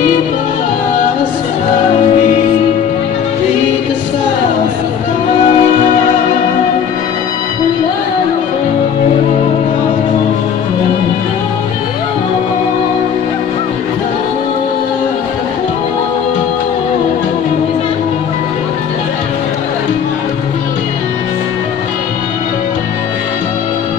people.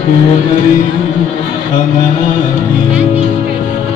Ko na rin ang aking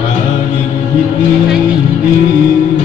tanging hinihiling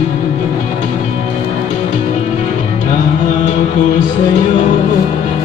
Nangako sa'yo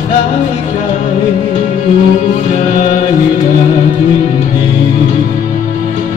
na ika'y unahin at hindi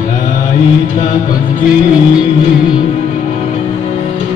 na itatanggi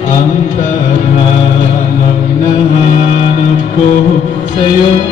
ang tadhanang nahanap ko sa iyong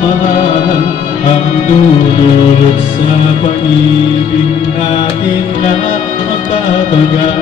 pagmamahal ang dudulot sa pag-ibig natin na magtatagal.